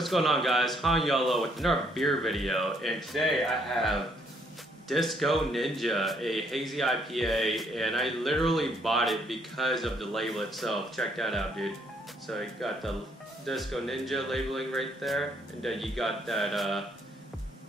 What's going on guys? Han Yolo with another beer video and today I have Disco Ninja, a hazy IPA and I literally bought it because of the label itself. Check that out dude. So you got the Disco Ninja labeling right there and then you got that uh,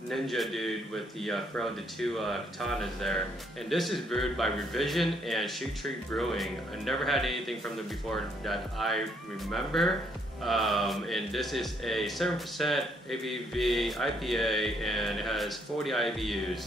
ninja dude with the uh, throwing the two uh, katanas there. And this is brewed by Revision and Shoe Tree Brewing. I never had anything from them before that I remember. Um, and this is a 7% ABV IPA and it has 40 IBUs.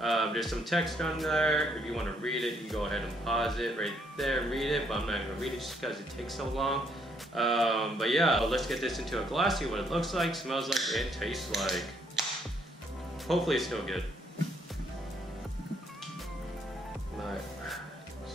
Um, there's some text on there. If you want to read it, you can go ahead and pause it right there and read it, but I'm not going to read it just because it takes so long. Um, but yeah, let's get this into a glass, see what it looks like, smells like, and tastes like. Hopefully it's still good. Alright,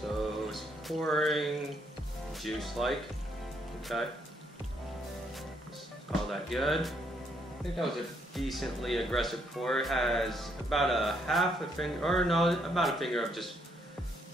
so it's pouring juice-like, okay. All that good. I think that was a decently aggressive pour. It has about a half a finger, or no, about a finger of just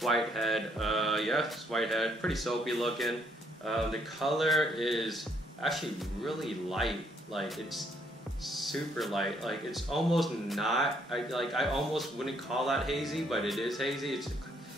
whitehead. Uh, yeah, just whitehead, pretty soapy looking. Uh, the color is actually really light. Like it's super light. Like it's almost not. I like. I almost wouldn't call that hazy, but it is hazy. It's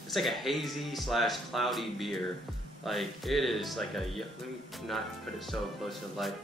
it's like a hazy slash cloudy beer. Like it is like a. Let me not put it so close to light.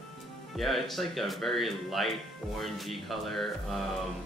Yeah, it's like a very light orangey color. Um,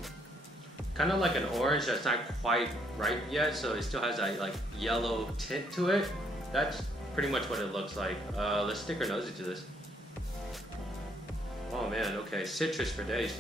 kind of like an orange that's not quite ripe yet, so it still has that like yellow tint to it. That's pretty much what it looks like. Uh, let's stick our nose into this. Oh man, okay, citrus for days.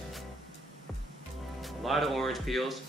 A lot of orange peels,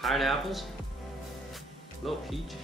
pineapples, a little peach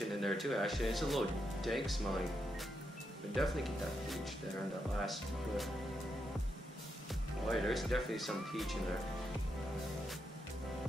in there too. Actually, it's a little dank smelling. But definitely get that peach there on the last. Oh yeah, there's definitely some peach in there.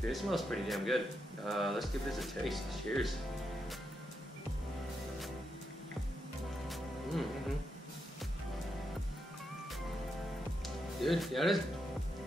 Dude, it smells pretty damn good. Uh, let's give this a taste. Cheers. Mm -hmm. Dude, yeah, it is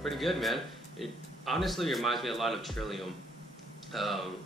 pretty good, man. It honestly reminds me a lot of Trillium. Um,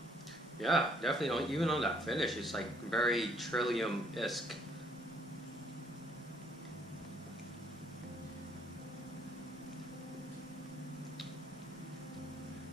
yeah, definitely. Even on that finish, it's like very Trillium-esque.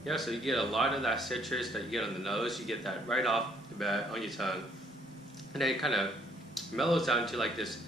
Yeah, so you get a lot of that citrus that you get on the nose. You get that right off the bat on your tongue. And then it kind of mellows down to like this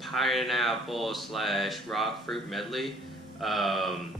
pineapple slash rock fruit medley. Um,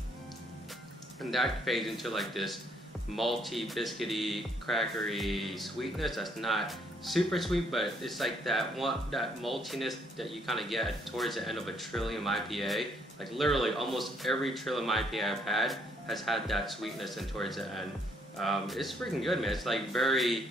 and that fades into like this malty, biscuity, crackery sweetness that's not super sweet, but it's like that one that maltiness that you kind of get towards the end of a Trillium IPA. Like literally almost every Trillium IPA I've had has had that sweetness and towards the end. Um, it's freaking good, man. It's like very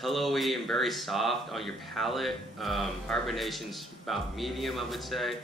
pillowy and very soft on your palate. Um, carbonation's about medium, I would say.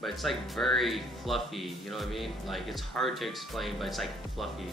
But it's like very fluffy, you know what I mean? Like it's hard to explain, but it's like fluffy.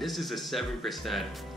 This is a 7%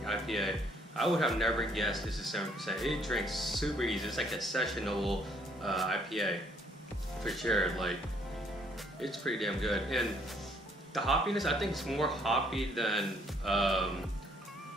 IPA. I would have never guessed this is 7%. It drinks super easy. It's like a sessionable uh, IPA for sure. Like, it's pretty damn good. And the hoppiness, I think it's more hoppy than um,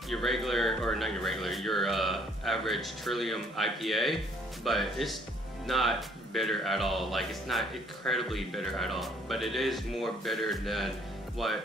your regular, or not your regular, your uh, average Trillium IPA, but it's not bitter at all. Like, it's not incredibly bitter at all, but it is more bitter than what,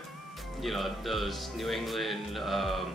you know, those New England, um,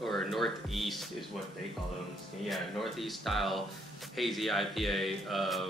or Northeast is what they call them. Yeah, Northeast style hazy IPA uh,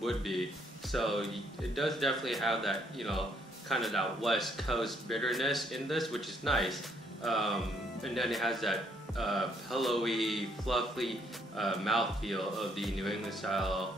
would be. So it does definitely have that, you know, kind of that West Coast bitterness in this, which is nice. Um, and then it has that uh, pillowy, fluffy uh, mouthfeel of the New England style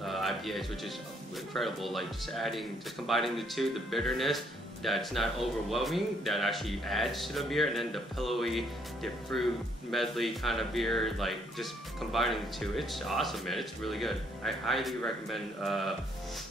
uh, IPAs, which is incredible. Like just adding, just combining the two, the bitterness that's not overwhelming, that actually adds to the beer, and then the pillowy, the fruit medley kind of beer, like just combining the two. It's awesome, man. It's really good. I highly recommend uh,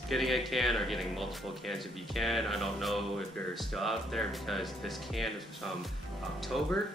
getting a can or getting multiple cans if you can. I don't know if they're still out there because this can is from October.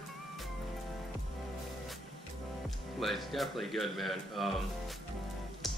But it's definitely good, man. Um,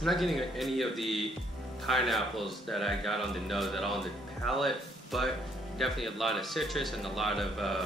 I'm not getting any of the pineapples that I got on the nose at all on the palate but definitely a lot of citrus and a lot of uh,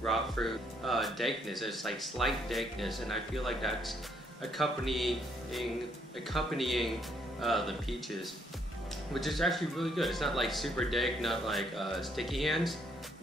raw fruit uh, dankness. It's like slight dankness, and I feel like that's accompanying accompanying uh, the peaches, which is actually really good. It's not like super dank, not like uh, sticky hands,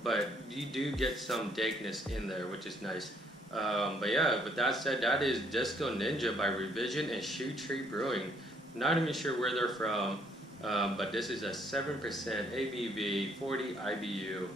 but you do get some dankness in there, which is nice. Um, but yeah, with that said, that is Disco Ninja by Revision and Shoe Tree Brewing. Not even sure where they're from, um, but this is a 7% ABV, 40 IBU,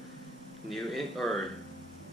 New in, or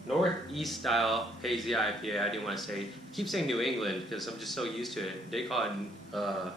Northeast style hazy IPA. I didn't want to say. keep saying New England because I'm just so used to it. They call it uh,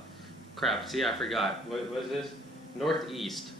crap. See, I forgot. What was this? Northeast.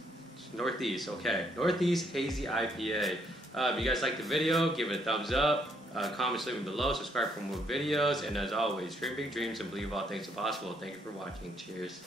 Northeast. Okay. Northeast hazy IPA. Uh, if you guys like the video, give it a thumbs up. Uh, comments leave below. Subscribe for more videos. And as always, dream big dreams and believe all things are possible. Thank you for watching. Cheers.